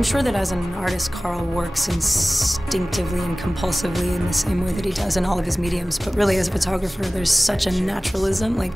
I'm sure that as an artist, Karl works instinctively and compulsively in the same way that he does in all of his mediums. But really, as a photographer, there's such a naturalism. Like,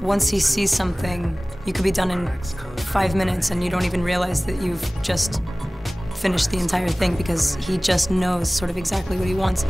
once he sees something, you could be done in five minutes and you don't even realize that you've just finished the entire thing because he just knows sort of exactly what he wants.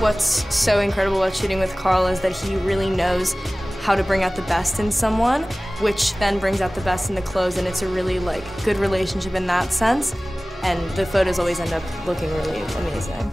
What's so incredible about shooting with Karl is that he really knows how to bring out the best in someone, which then brings out the best in the clothes, and it's a really like good relationship in that sense. And the photos always end up looking really amazing.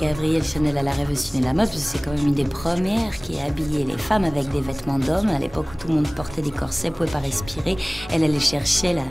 Gabrielle Chanel, elle a révolutionné la mode, c'est quand même une des premières qui a habillé les femmes avec des vêtements d'hommes. À l'époque où tout le monde portait des corsets, pouvait pas respirer, elle allait chercher la,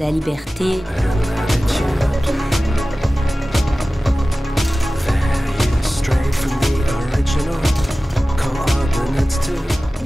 la liberté.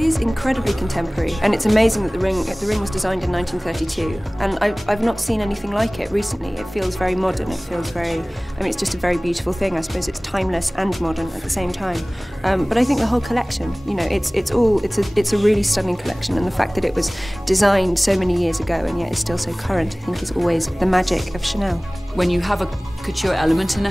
Is incredibly contemporary, and it's amazing that the ring the ring was designed in 1932, and I, I've not seen anything like it recently. It feels very modern. It feels very, I mean, it's just a very beautiful thing. I suppose it's timeless and modern at the same time. Um, but I think the whole collection, you know, it's it's all it's a it's a really stunning collection, and the fact that it was designed so many years ago and yet is still so current, I think, is always the magic of Chanel. When you have a couture element in a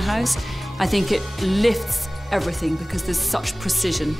house, I think it lifts everything because there's such precision.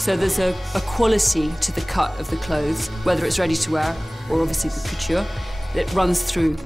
So there's a, a quality to the cut of the clothes, whether it's ready to wear or obviously the couture, that runs through.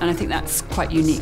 And I think that's quite unique.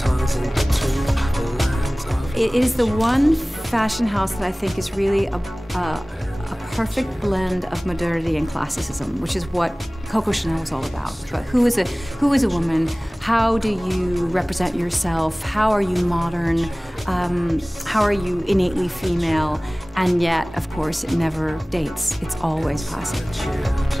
It is the one fashion house that I think is really a, a, a perfect blend of modernity and classicism, which is what Coco Chanel is all about. But who is a who is a woman? How do you represent yourself? How are you modern? Um, how are you innately female? And yet, of course, it never dates. It's always classic.